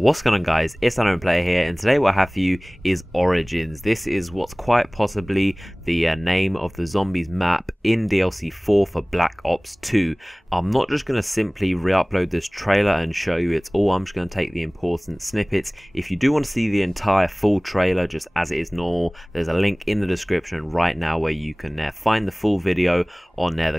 What's going on guys, it's Unknown Player here and today what I have for you is Origins. This is what's quite possibly the uh, name of the zombies map in DLC 4 for Black Ops 2. I'm not just going to simply re-upload this trailer and show you it's all, I'm just going to take the important snippets. If you do want to see the entire full trailer just as it is normal, there's a link in the description right now where you can uh, find the full video on uh, the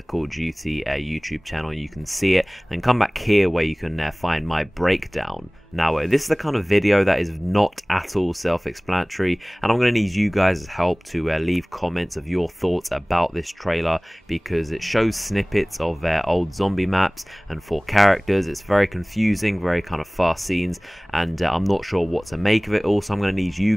Call of Duty uh, YouTube channel. You can see it and come back here where you can uh, find my breakdown. Now, uh, this is the kind of video that is not at all self-explanatory, and I'm going to need you guys' help to uh, leave comments of your thoughts about this trailer because it shows snippets of uh, old zombie maps and four characters. It's very confusing, very kind of fast scenes, and uh, I'm not sure what to make of it. Also, I'm going to need you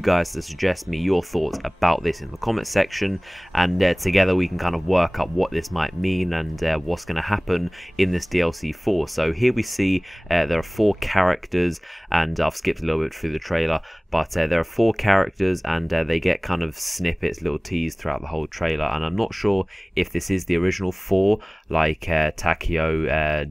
guys to suggest me your thoughts about this in the comment section, and uh, together we can kind of work up what this might mean and uh, what's going to happen in this DLC 4. So here we see there are four characters and I've skipped a little bit through the trailer, but uh, there are four characters and uh, they get kind of snippets, little teas throughout the whole trailer, and I'm not sure if this is the original four, like uh, Takeo, uh,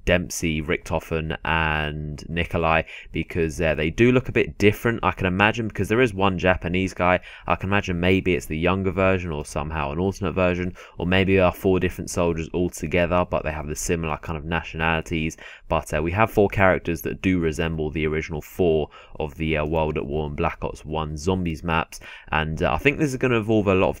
Dempsey, Richtofen, and Nikolai because uh, they do look a bit different. I can imagine because there is one Japanese guy. I can imagine maybe it's the younger version or somehow an alternate version, or maybe there are four different soldiers all together, but they have the similar kind of nationalities. But uh, we have four characters that do resemble the original four of the uh, World at War and Black Ops 1 Zombies maps, and uh, I think this is going to involve a lot of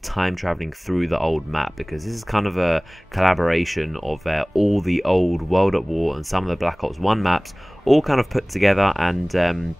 time traveling through the old map because this is kind of a collaboration of uh, all the old World at War and some of the Black Ops 1 maps all kind of put together and um,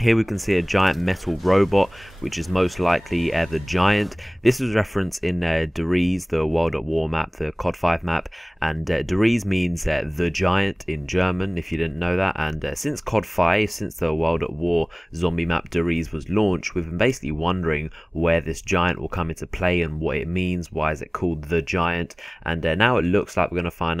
here we can see a giant metal robot, which is most likely uh, the Giant. This was referenced in uh, Der the World at War map, the COD 5 map, and uh, means uh, the Giant in German, if you didn't know that. And uh, since COD 5, since the World at War zombie map Der was launched, we've been basically wondering where this Giant will come into play and what it means, why is it called the Giant, and uh, now it looks like we're going to find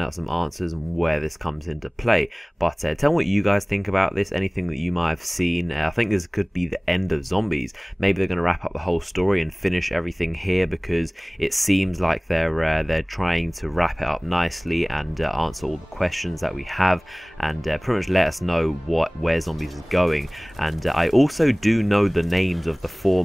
out some answers and where this comes into play. But uh, tell me what you guys think about this, anything that you might have seen. I think this could be the end of zombies. Maybe they're going to wrap up the whole story and finish everything here because it seems like they're uh, they're trying to wrap it up nicely and uh, answer all the questions that we have and uh, pretty much let us know what where zombies is going. And uh, I also do know the names of the four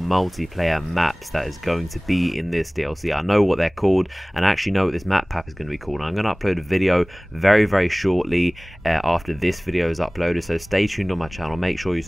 multiplayer maps that is going to be in this DLC. I know what they're called and I actually know what this map pack is going to be called. And I'm going to upload a video very very shortly uh, after this video is uploaded so stay tuned on my channel make sure you're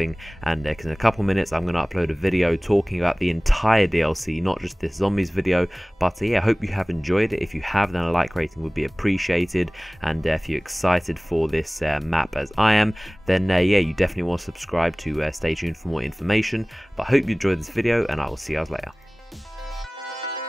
subscribing and uh, in a couple minutes I'm going to upload a video talking about the entire DLC not just this zombies video but uh, yeah I hope you have enjoyed it. If you have then a like rating would be appreciated and uh, if you're excited for this uh, map as I am then uh, yeah you definitely want to subscribe to uh, stay tuned for more information. But I hope you enjoyed this video and I will see you guys later.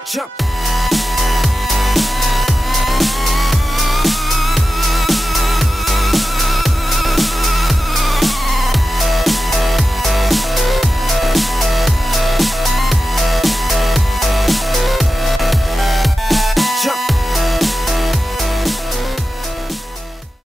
Jump.